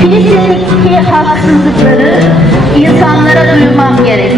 Filistin'deki haksızlıkları insanlara duyurmam gerek.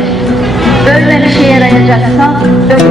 Ölme bir şeye yarayacaksa ölüm.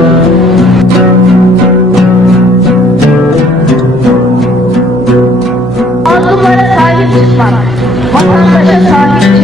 Mazlumlara sahip çıkmak, vatandaşa sahip çıkmak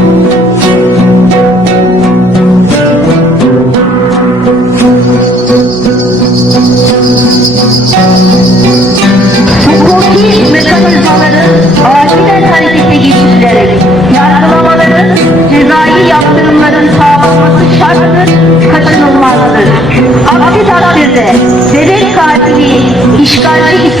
takdirde devlet katili işgalci